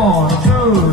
One, two.